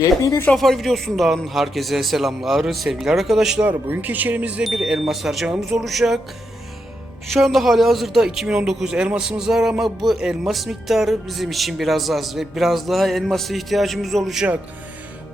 Yepyeni bir Frafar videosundan herkese selamlar sevgili arkadaşlar. Bugünkü içerimizde bir elmas harcamamız olacak. Şu anda hali hazırda 2019 elmasımız var ama bu elmas miktarı bizim için biraz az ve biraz daha elmasa ihtiyacımız olacak.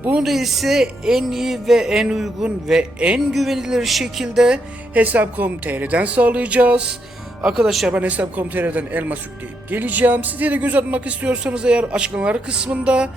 Bunu da ise en iyi ve en uygun ve en güvenilir şekilde Hesap.com.tr'den sağlayacağız. Arkadaşlar ben Hesap.com.tr'den elmas yükleyip geleceğim. Size de göz atmak istiyorsanız eğer açıklamalar kısmında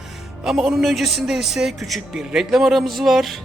ama onun öncesinde ise küçük bir reklam aramız var.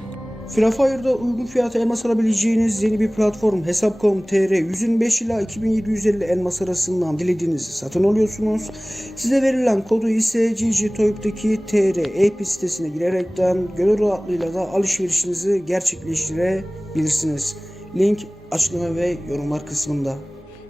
Frafire'da uygun fiyata elmas alabileceğiniz yeni bir platform Hesap.com.tr 125 ila 2750 elmas arasından dilediğinizi satın alıyorsunuz. Size verilen kodu ise GGToyp'taki TR e sitesine girerekten gönül rahatlığıyla da alışverişinizi gerçekleştirebilirsiniz. Link açıklama ve yorumlar kısmında.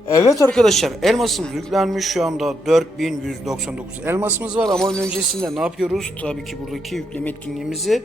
Evet arkadaşlar elmasımız yüklenmiş şu anda 4199 elmasımız var ama öncesinde ne yapıyoruz? Tabii ki buradaki yükleme etkinliğimizi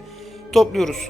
topluyoruz.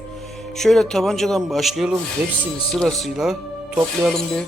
Şöyle tabancadan başlayalım hepsini sırasıyla toplayalım bir.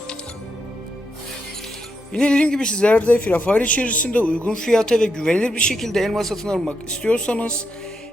Yine dediğim gibi sizler de Free içerisinde uygun fiyata ve güvenilir bir şekilde elmas satın almak istiyorsanız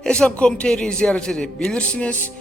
Hesap.com.tr'yi ziyaret edebilirsiniz.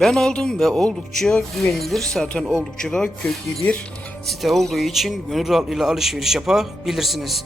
Ben aldım ve oldukça güvenilir zaten oldukça da köklü bir site olduğu için gönül rahatlığıyla alışveriş yapabilirsiniz.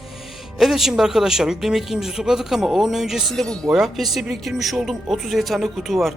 Evet şimdi arkadaşlar yükleme etkinliğimizi topladık ama onun öncesinde bu boya peste biriktirmiş olduğum 37 tane kutu var.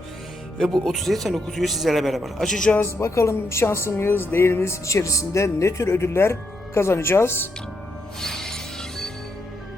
Ve bu 37 tane kutuyu sizlerle beraber açacağız. Bakalım şanslı mıyız değil içerisinde ne tür ödüller kazanacağız.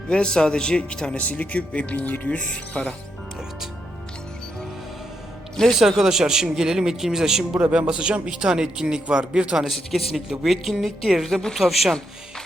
Ve sadece iki tanesi küp ve 1700 para. Neyse arkadaşlar şimdi gelelim etkinliğimize. Şimdi burada ben basacağım. iki tane etkinlik var. Bir tanesi kesinlikle bu etkinlik. Diğeri de bu tavşan.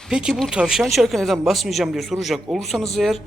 Peki bu tavşan şarkı neden basmayacağım diye soracak olursanız eğer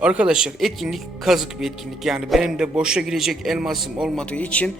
Arkadaşlar etkinlik kazık bir etkinlik. Yani benim de boşa girecek elmasım olmadığı için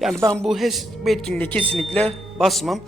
yani ben bu, bu etkinliğe kesinlikle basmam.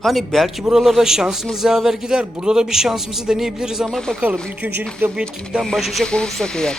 Hani belki buralarda şansımız yaver gider. Burada da bir şansımızı deneyebiliriz ama bakalım. İlk öncelikle bu etkinlikten başlayacak olursak eğer.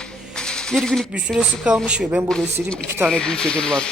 Bir günlük bir süresi kalmış ve ben burada istediğim iki tane büyük ödül var.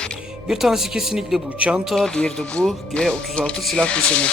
Bir tanesi kesinlikle bu çanta, diğeri de bu G36 silah deseni.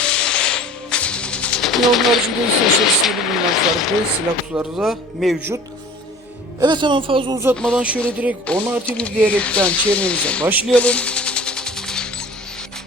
Yine onun haricinde ise içerisinde bulunan farklı silah kutuları da mevcut. Evet hemen fazla uzatmadan şöyle direkt 10 artı 1 diyerekten çevirmemize başlayalım.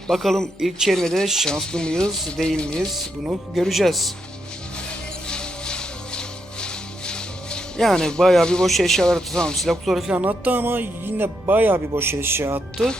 Bakalım ilk çevirmede şanslı mıyız değil miyiz bunu göreceğiz. Yani bayağı bir boş eşyalar attı. Tamam silah kutuları falan attı ama yine bayağı bir boş eşya attı.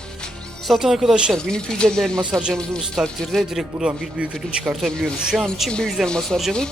Zaten arkadaşlar 1250 elmas harcamadığımız takdirde direkt buradan bir büyük ödül çıkartabiliyoruz. Şu an için 500 elmas harcadık.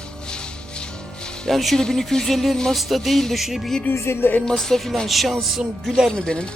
Yani şöyle 1250 elmasta değil de şöyle bir 750 elmasta falan şansım güler mi benim?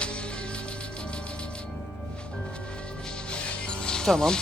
Tamam.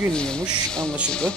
Gülmüyormuş anlaşıldı.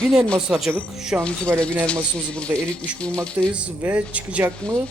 1000 elmas harcadık. Şu an itibariyle 1000 elmasımızı burada eritmiş bulunmaktayız ve çıkacak mı?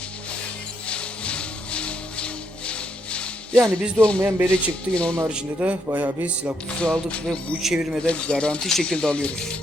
Yani bizde olmayan bere çıktı. Yine onun haricinde de bayağı bir silah kutusu aldık ve bu çevirmede garanti şekilde alıyoruz.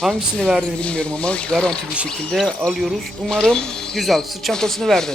Hangisini verdiğini bilmiyorum ama garanti bir şekilde alıyoruz. Umarım güzel. Sırt çantasını verdi.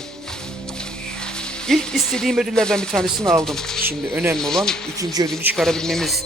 İlk istediğim ödüllerden bir tanesini aldım. Şimdi önemli olan ikinci ödülü çıkarabilmemiz.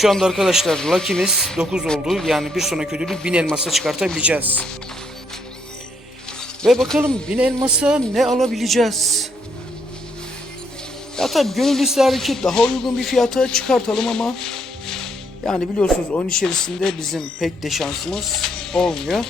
Şu anda arkadaşlar Lucky'miz 9 oldu. Yani bir sonraki ödülü 1000 elmasa çıkartabileceğiz. Ve bakalım 1000 elmasa ne alabileceğiz? Ya tabi gönül ister ki daha uygun bir fiyata çıkartalım ama yani biliyorsunuz oyun içerisinde bizim pek de şansımız olmuyor.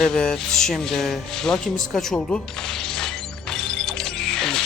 Evet şimdi Lucky'miz kaç oldu?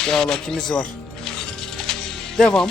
Daha Lucky'miz var. Devam.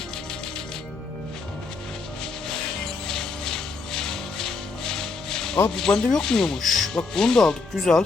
Aa bu bende yok muymuş? Bak bunu da aldık güzel.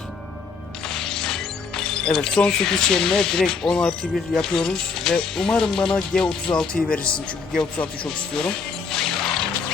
Evet son 8 yerine direkt 10 artı 1 yapıyoruz ve umarım bana G36'yı verirsin çünkü G36'yı çok istiyorum.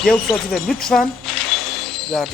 G36 ver lütfen. Ver.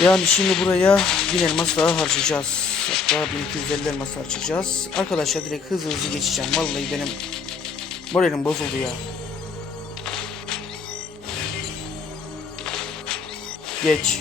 Yani şimdi buraya 1000 elmas daha harcayacağız. Hatta 1250 elmas harcayacağız. Arkadaşlar direkt hızlı hızlı geçeceğim. Vallahi benim moralim bozuldu ya. Geç.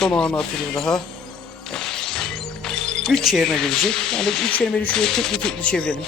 Son olan atıyor daha. Evet. 3 çevirme gelecek. Yani 3 çevirmeyi şöyle tekli tekli çevirelim.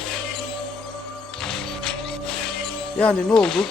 Yani ne oldu?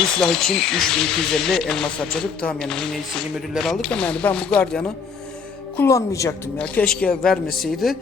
Bu silah için 3250 elmas harcadık. Tamam yani yine istediğim ödüller aldık ama yani ben bu gardiyanı kullanmayacaktım ya. Keşke vermeseydi.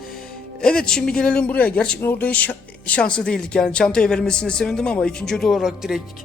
Evet şimdi gelelim buraya. Gerçekten orada hiç şansı değildik yani. Çantaya vermesine sevindim ama ikinci ödül olarak direkt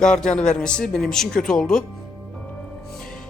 gardiyanı vermesi benim için kötü oldu.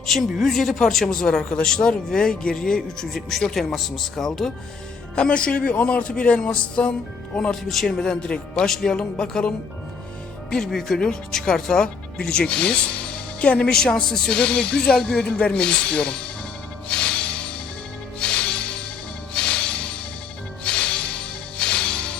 Şimdi 107 parçamız var arkadaşlar ve geriye 374 elmasımız kaldı. Hemen şöyle bir 10 artı 1 elmastan 10 artı 1 çevirmeden direkt başlayalım. Bakalım bir büyük ödül çıkartabilecek miyiz? Kendimi şanslı hissediyorum ve güzel bir ödül vermeni istiyorum.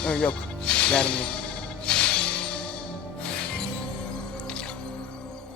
Ö, Yok, vermiyor.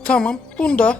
Tamam, bunda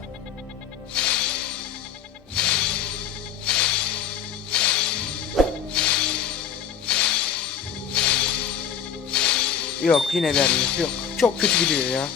Yok yine vermiyor. Yok. Çok kötü gidiyor ya.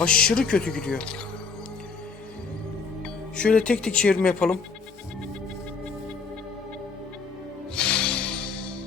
Aşırı kötü gidiyor. Şöyle tek tek çevirme yapalım.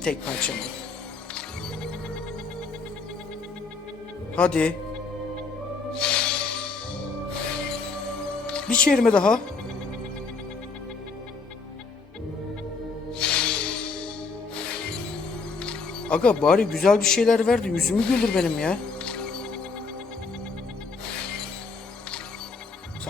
Tek parça mı? Hadi. Bir çevirme daha. Aga bari güzel bir şeyler verdi. Yüzümü güldür benim ya.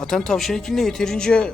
Zaten tavşan ikiliyle yeterince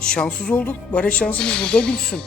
şanssız olduk. Bari şansımız burada gülsün.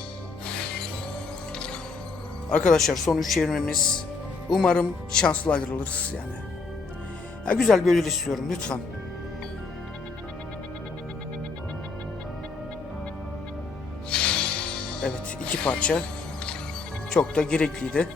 Arkadaşlar son üç çevirmemiz. Umarım şanslı ayrılırız yani. Ya güzel bir ödül istiyorum lütfen. Evet iki parça. Çok da gerekliydi.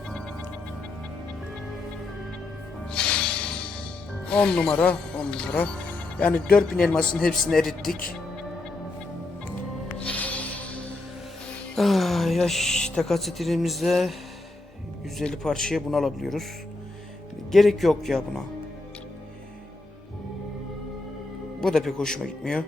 10 numara, 10 numara. Yani 4000 elmasın hepsini erittik. Ah, yaş takas setirimizde 150 parçaya bunu alabiliyoruz. Gerek yok ya buna. Bu da pek hoşuma gitmiyor.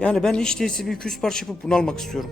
Yani ben hiç değilse bir 200 parça yapıp bunu almak istiyorum.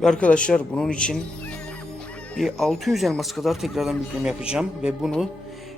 Ve arkadaşlar bunun için bir 600 elmas kadar tekrardan yükleme yapacağım ve bunu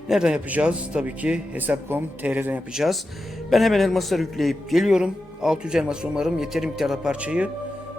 nereden yapacağız? Tabii ki hesap.com TR'den yapacağız. Ben hemen elmasları yükleyip geliyorum. 600 elmas umarım yeteri miktarda parçayı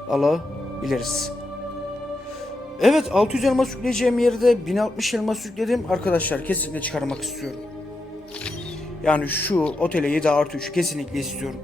alabiliriz. Evet 600 elmas yükleyeceğim yerde 1060 elmas yükledim. Arkadaşlar kesinlikle çıkarmak istiyorum. Yani şu otele 7 artı 3 kesinlikle istiyorum.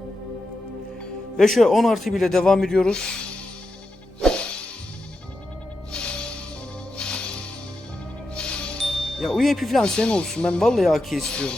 Ve şöyle 10 artı bile devam ediyoruz. Ya UEP falan senin olsun. Ben vallahi AK istiyorum.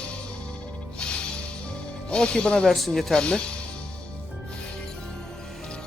AK bana versin yeterli.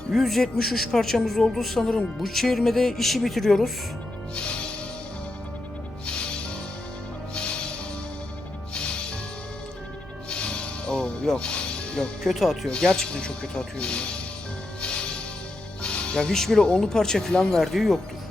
173 parçamız oldu sanırım. Bu çevirmede işi bitiriyoruz. Oo yok. Yok kötü atıyor. Gerçekten çok kötü atıyor. Ya, hiç böyle onlu parça falan verdiği yoktur.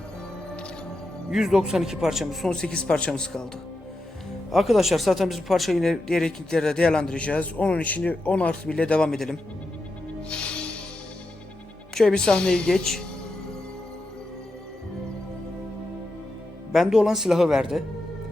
192 parçamız, son 8 parçamız kaldı. Arkadaşlar zaten biz bu parçayı yine diğer etkinliklerde değerlendireceğiz. Onun için 10 artı bile devam edelim. Şöyle bir sahneyi geç. Bende olan silahı verdi.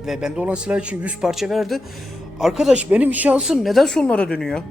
Ve bende olan silah için 100 parça verdi. Arkadaş benim şansım neden sonlara dönüyor?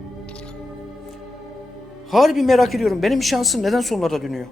Harbi merak ediyorum. Benim şansım neden sonlara dönüyor?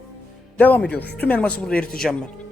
Devam ediyoruz. Tüm elması burada eriteceğim ben.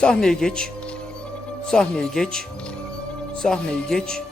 Sahneye geç. Sahneyi geç. Sahneyi geç.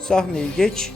Sahneyi geç.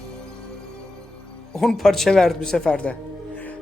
10 parça verdi bu seferde.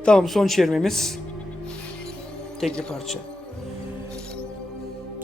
Tamam son çevirmemiz. Tekli parça.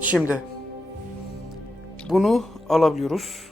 Şimdi bunu alabiliyoruz.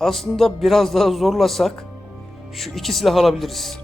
Aslında biraz daha zorlasak şu iki silah alabiliriz.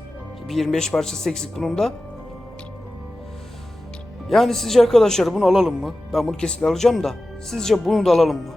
Bir 25 parçası eksik bunun da. Yani sizce arkadaşlar bunu alalım mı? Ben bunu kesin alacağım da. Sizce bunu da alalım mı?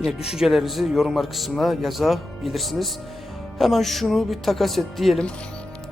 Yine düşüncelerinizi yorumlar kısmına yazabilirsiniz. Hemen şunu bir takas et diyelim.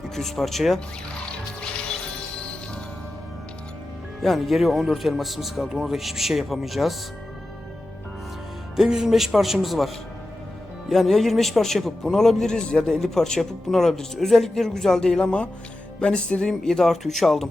200 parçaya. Yani geriye 14 elmasımız kaldı. Ona da hiçbir şey yapamayacağız. Ve 125 parçamız var. Yani ya 25 parça yapıp bunu alabiliriz ya da 50 parça yapıp bunu alabiliriz. Özellikleri güzel değil ama ben istediğim 7 artı 3'ü aldım.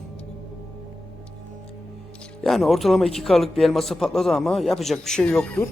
Yani ortalama 2K'lık bir elmasa patladı ama yapacak bir şey yoktur.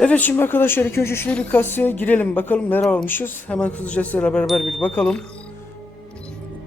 Evet şimdi arkadaşlar ilk önce şöyle bir kasaya girelim bakalım neler almışız. Hemen hızlıca sizlerle beraber bir bakalım.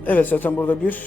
Evet zaten burada bir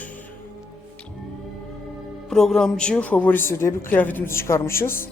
programcı favorisi diye bir kıyafetimizi çıkarmışız.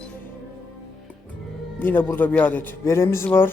Yine burada bir adet beremiz var.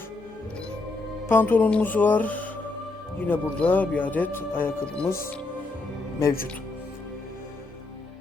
Pantolonumuz var. Yine burada bir adet ayakkabımız mevcut.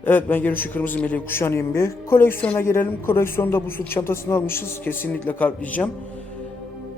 Evet ben geri şu kırmızı meleği kuşanayım bir. Koleksiyona gelelim. Koleksiyonda bu sırt çantasını almışız. Kesinlikle kalpleyeceğim.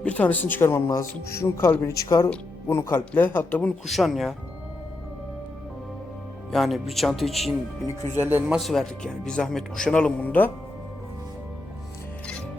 Bir tanesini çıkarmam lazım. Şunun kalbini çıkar. Bunu kalple. Hatta bunu kuşan ya. Yani bir çanta için 1250 elmas verdik yani. Bir zahmet kuşanalım bunu da.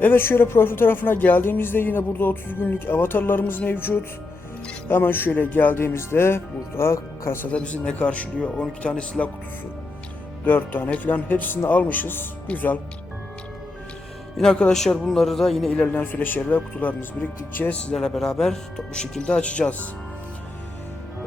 Evet şöyle profil tarafına geldiğimizde yine burada 30 günlük avatarlarımız mevcut. Hemen şöyle geldiğimizde burada kasada bizi ne karşılıyor? 12 tane silah kutusu. 4 tane falan hepsini almışız. Güzel. Yine arkadaşlar bunları da yine ilerleyen süreçlerde kutularımız biriktikçe sizlerle beraber bu şekilde açacağız.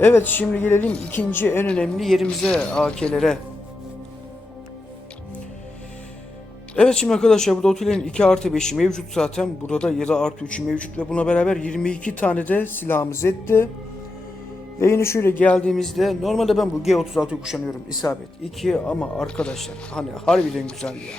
Evet şimdi gelelim ikinci en önemli yerimize AK'lere. Evet şimdi arkadaşlar burada otelin 2 artı 5'i mevcut zaten. Burada da 7 artı 3'ü mevcut ve buna beraber 22 tane de silahımız etti. Ve yine şöyle geldiğimizde normalde ben bu G36'yı kuşanıyorum isabet 2 ama arkadaşlar hani harbiden güzel ya.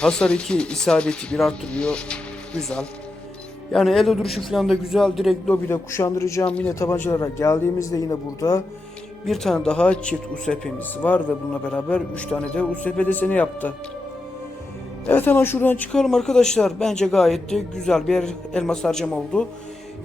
Hasar 2 isabeti bir arttırıyor. Güzel. Yani elde duruşu falan da güzel. Direkt lobide kuşandıracağım. Yine tabancalara geldiğimizde yine burada bir tane daha çift USP'miz var ve bununla beraber 3 tane de USP deseni yaptı. Evet hemen şuradan çıkalım arkadaşlar. Bence gayet de güzel bir elmas harcama oldu.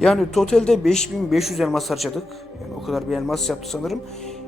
Yani totalde 5500 elmas harcadık. Yani o kadar bir elmas yaptı sanırım.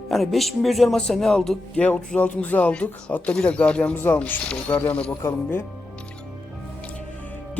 Yani 5500 elmasla ne aldık? G36'mızı aldık. Hatta bir de gardiyanımızı almıştık. O gardiyana bakalım bir.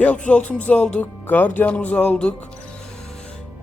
G36'mızı aldık. Gardiyanımızı aldık.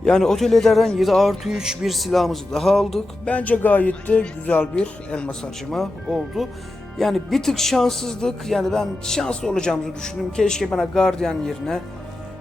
Yani otel ederden 7 artı 3 bir silahımızı daha aldık. Bence gayet de güzel bir elmas harcama oldu. Yani bir tık şanssızlık. Yani ben şanslı olacağımızı düşündüm. Keşke bana Guardian yerine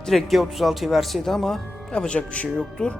direkt G36'yı verseydi ama yapacak bir şey yoktur.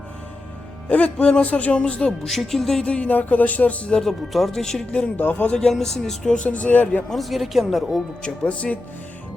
Evet bu elmas harcamamız da bu şekildeydi. Yine arkadaşlar sizler de bu tarzda içeriklerin daha fazla gelmesini istiyorsanız eğer yapmanız gerekenler oldukça basit.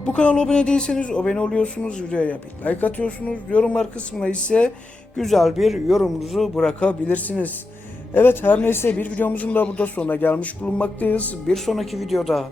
Bu kanala abone değilseniz abone oluyorsunuz, videoya bir like atıyorsunuz. Yorumlar kısmına ise güzel bir yorumunuzu bırakabilirsiniz. Evet her neyse bir videomuzun da burada sonuna gelmiş bulunmaktayız. Bir sonraki videoda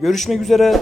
görüşmek üzere.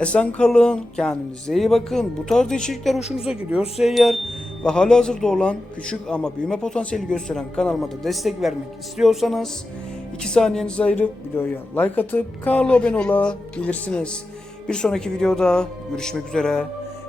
Esen kalın, kendinize iyi bakın. Bu tarz içerikler hoşunuza gidiyorsa eğer ve hala hazırda olan küçük ama büyüme potansiyeli gösteren kanalıma da destek vermek istiyorsanız 2 saniyenizi ayırıp videoya like atıp kanala abone olabilirsiniz. Bir sonraki videoda görüşmek üzere.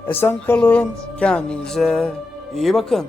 Esen kalın, kendinize iyi bakın.